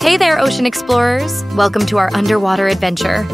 Hey there, ocean explorers! Welcome to our underwater adventure.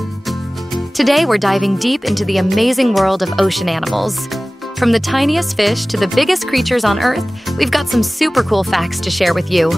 Today, we're diving deep into the amazing world of ocean animals. From the tiniest fish to the biggest creatures on Earth, we've got some super cool facts to share with you.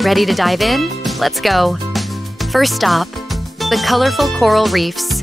Ready to dive in? Let's go. First stop the colorful coral reefs.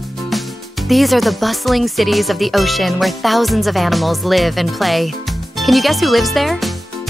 These are the bustling cities of the ocean where thousands of animals live and play. Can you guess who lives there?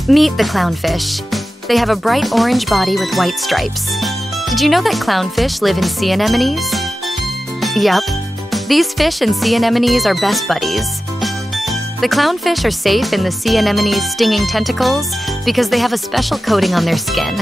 Meet the clownfish. They have a bright orange body with white stripes. Did you know that clownfish live in sea anemones? Yup. These fish and sea anemones are best buddies. The clownfish are safe in the sea anemone's stinging tentacles because they have a special coating on their skin.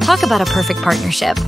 Talk about a perfect partnership.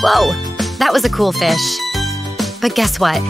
Whoa, that was a cool fish. But guess what?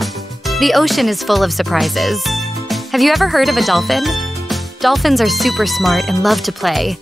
The ocean is full of surprises. Have you ever heard of a dolphin? Dolphins are super smart and love to play.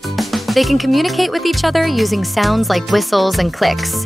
They can communicate with each other using sounds like whistles and clicks.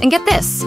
And get this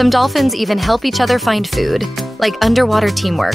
some dolphins even help each other find food, like underwater teamwork.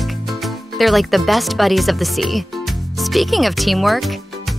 They're like the best buddies of the sea. Speaking of teamwork,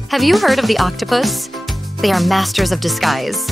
have you heard of the octopus? They are masters of disguise.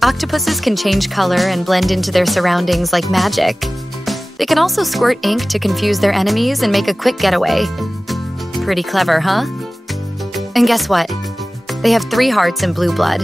Octopuses can change color and blend into their surroundings like magic. They can also squirt ink to confuse their enemies and make a quick getaway. Pretty clever, huh? And guess what? They have three hearts and blue blood.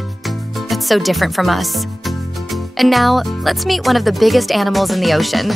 That's so different from us. And now, let's meet one of the biggest animals in the ocean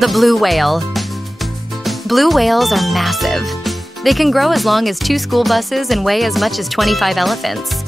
the blue whale. Blue whales are massive. They can grow as long as two school buses and weigh as much as 25 elephants.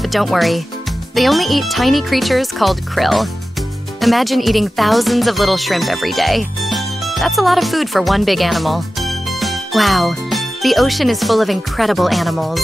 But don't worry, they only eat tiny creatures called krill. Imagine eating thousands of little shrimp every day. That's a lot of food for one big animal. Wow, the ocean is full of incredible animals.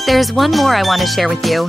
But there's one more I want to share with you.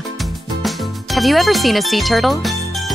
Have you ever seen a sea turtle?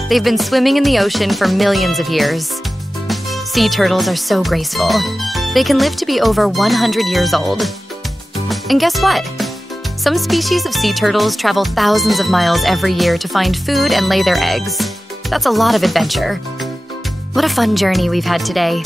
They've been swimming in the ocean for millions of years. Sea turtles are so graceful. They can live to be over 100 years old. And guess what? Some species of sea turtles travel thousands of miles every year to find food and lay their eggs. That's a lot of adventure. What a fun journey we've had today.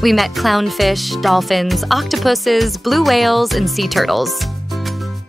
We met clownfish, dolphins, octopuses, blue whales, and sea turtles.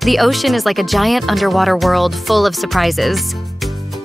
The ocean is like a giant underwater world full of surprises.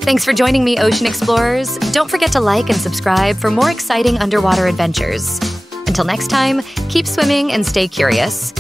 Thanks for joining me, ocean explorers. Don't forget to like and subscribe for more exciting underwater adventures. Until next time, keep swimming and stay curious.